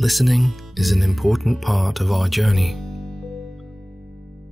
Listening is an important part of our journey.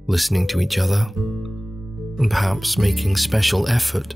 Listening to each other, and perhaps making special effort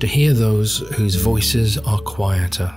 to hear those whose voices are quieter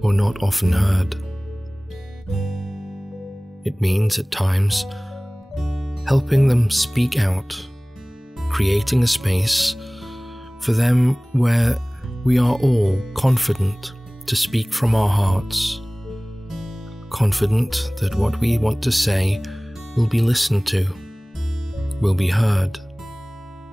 or not often heard. It means at times helping them speak out, creating a space for them where we are all confident to speak from our hearts, confident that what we want to say will be listened to, will be heard,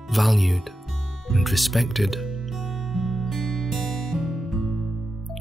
valued, and respected.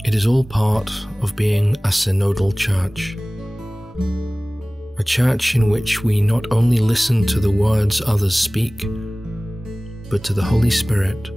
It is all part of being a synodal church. A church in which we not only listen to the words others speak, but to the Holy Spirit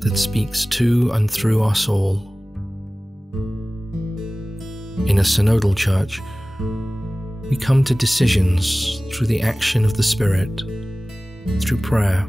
that speaks to and through us all. In a synodal church, we come to decisions through the action of the Spirit, through prayer,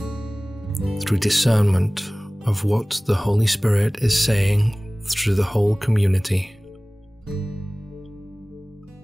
through discernment of what the Holy Spirit is saying through the whole community.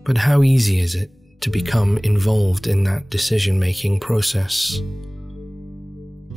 But how easy is it to become involved in that decision making process?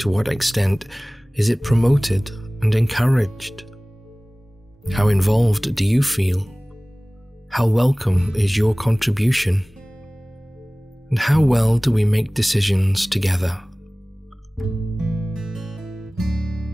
To what extent is it promoted and encouraged? How involved do you feel? How welcome is your contribution? And how well do we make decisions together?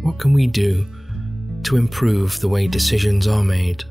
What can we do to improve the way decisions are made?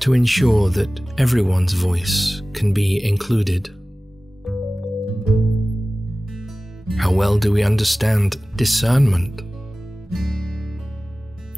To ensure that everyone's voice can be included? How well do we understand discernment?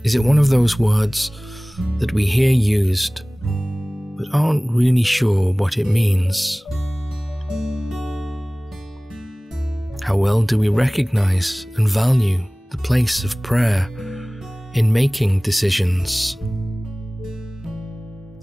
Is it one of those words that we hear used but aren't really sure what it means? How well do we recognize and value the place of prayer in making decisions?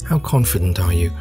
How confident are you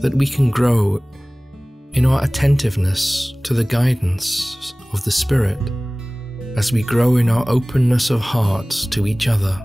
that we can grow in our attentiveness to the guidance of the Spirit as we grow in our openness of hearts to each other.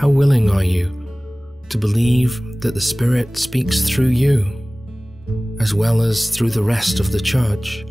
How willing are you to believe that the Spirit speaks through you as well as through the rest of the church?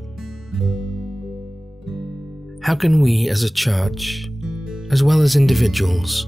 How can we as a church, as well as individuals,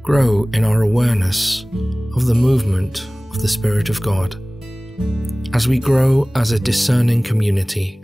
grow in our awareness of the movement of the Spirit of God as we grow as a discerning community,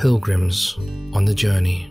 pilgrims on the journey.